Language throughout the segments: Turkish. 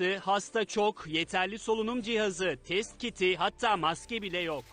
arttı, hasta çok, yeterli solunum cihazı, test kiti hatta maske bile yok.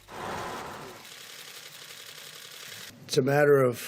It's a matter of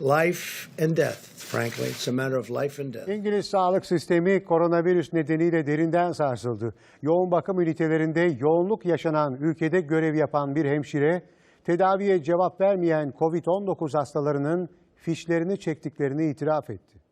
life and death, frankly. It's a matter of life and death. İngiliz sağlık sistemi koronavirüs nedeniyle derinden sarsıldı. Yoğun bakım ünitelerinde yoğunluk yaşanan ülkede görev yapan bir hemşire, tedaviye cevap vermeyen COVID-19 hastalarının fişlerini çektiklerini itiraf etti.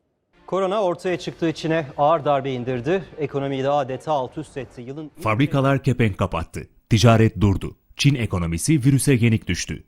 Korona ortaya çıktığı içine ağır darbe indirdi. Ekonomiyi de adeta alt üst etti. Yılın Fabrikalar kepenk kapattı. Ticaret durdu. Çin ekonomisi virüse yenik düştü.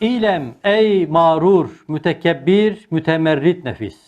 İlem ey mağrur, mütekebbir, mütemerrit nefis.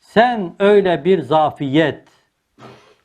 Sen öyle bir zafiyet,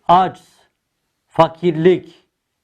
acz, fakirlik,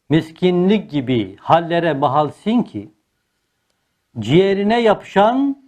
miskinlik gibi hallere mahalsin ki, ciğerine yapışan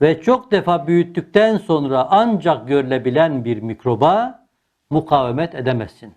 ve çok defa büyüttükten sonra ancak görülebilen bir mikroba mukavemet edemezsin.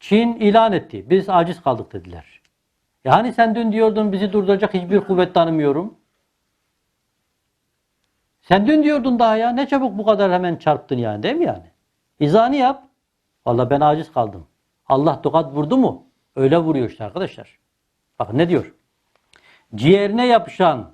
Çin ilan etti. Biz aciz kaldık dediler. Yani sen dün diyordun bizi durduracak hiçbir kuvvet tanımıyorum. Sen dün diyordun daha ya ne çabuk bu kadar hemen çarptın yani değil mi yani? İzahını yap. Vallahi ben aciz kaldım. Allah tokat vurdu mu? Öyle vuruyor işte arkadaşlar. Bakın ne diyor? Ciğerine yapışan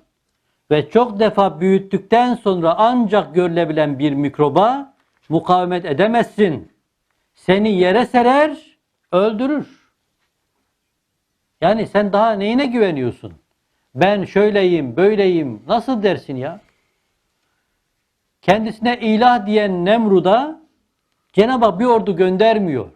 ve çok defa büyüttükten sonra ancak görülebilen bir mikroba mukavemet edemezsin. Seni yere serer, öldürür. Yani sen daha neyine güveniyorsun? Ben şöyleyim, böyleyim. Nasıl dersin ya? Kendisine ilah diyen Nemrud'a Cenab-ı Hak bir ordu göndermiyor.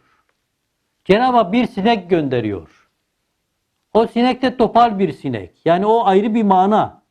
Cenab-ı Hak bir sinek gönderiyor. O sinek de topal bir sinek. Yani o ayrı bir mana.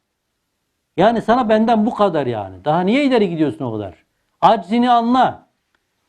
Yani sana benden bu kadar yani. Daha niye ileri gidiyorsun o kadar? Aczini anla.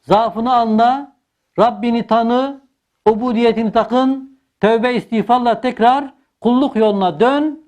Zaafını anla. Rabbini tanı. Ubudiyetini takın. Tövbe istiğfarla tekrar kulluk yoluna dön.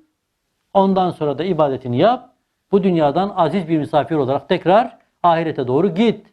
Ondan sonra da ibadetini yap. Bu dünyadan aziz bir misafir olarak tekrar ahirete doğru git.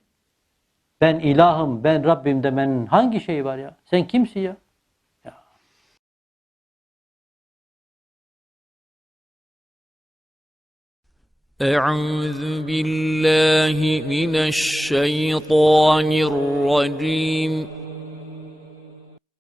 Ben ilahım, ben Rabbim demenin hangi şeyi var ya? Sen kimsin ya? أعوذ بالله من الشيطان الرجيم.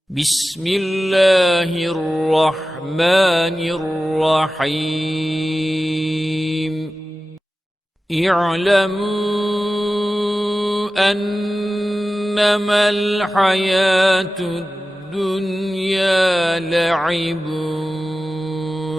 بسم الله الرحمن الرحيم. اعلموا أنما الحياة الدنيا لعب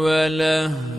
ولهو.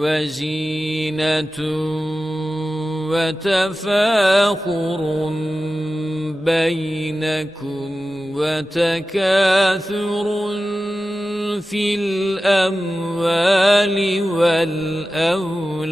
وزينة وتفاخر بينكم وتكاثر في الأموال والأولاد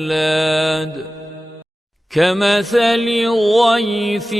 كمثل غيث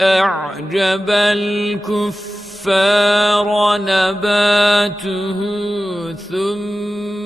أعجب الكفار نباته ثم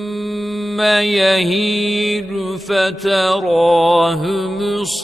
يهيج فتراه مصفرا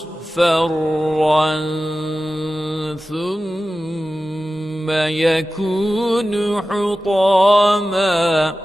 ثم يكون حطاما.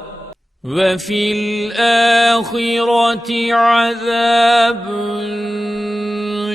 وفي الآخرة عذاب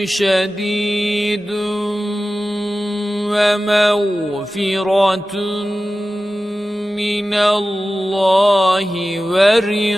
شديد ومغفرة. من الله ورضوان.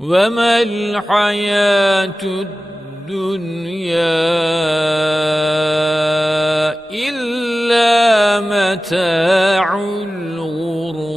وما الحياة الدنيا إلا متاع الغرور.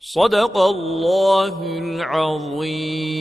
صدق الله العظيم.